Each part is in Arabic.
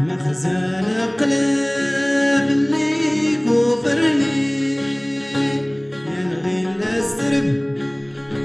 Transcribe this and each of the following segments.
مخزن قلب اللي يكفرني ينغي السرب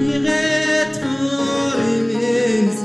يغيت فوري منس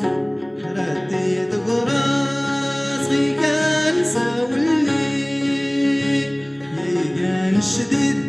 رديت غراس غي كان ساولي يا كان شديد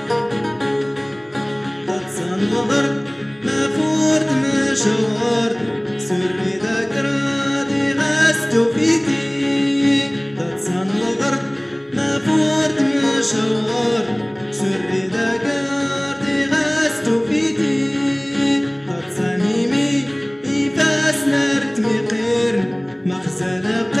Turn about.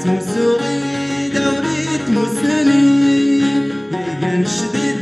اسمه سعيد أو ريتمه سليم بيجن شديد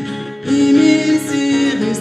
يمين سيب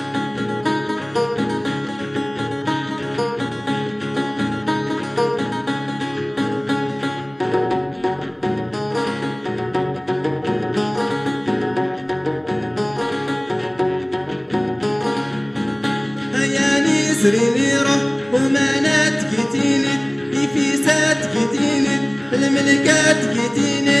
زريني روح ومانا تقيتيني إفيسا تقيتيني الملكة تقيتيني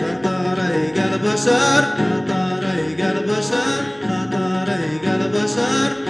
خطاري قلب بشر خطاري قلب بشر خطاري قلب بشر.